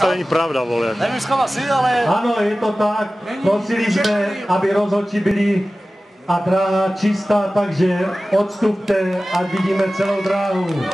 To není pravda, vole. Nevím, skoro asi, ale... Ano, je to tak. Prosili jsme, aby rozhodčí byli a dráha čistá, takže odstupte a vidíme celou dráhu.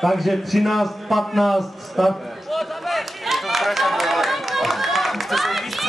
Takže 13, 15, stav.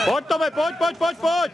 Pojď Tome, pojď, pojď, pojď, pojď.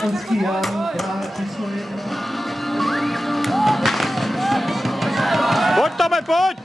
Onský Jan, dráha číslo 1. Pojď Tome, pojď.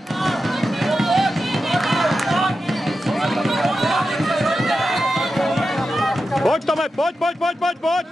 Pojď Tome, pojď, pojď, pojď, pojď, pojď.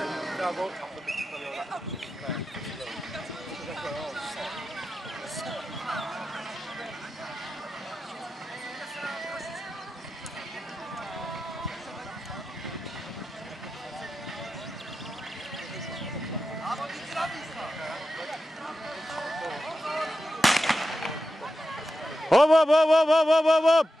Hop, hop, hop, hop, hop, hop, hop.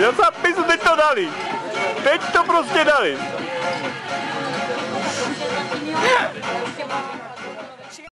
Já za pizdu, teď to dali. Teď to prostě dali.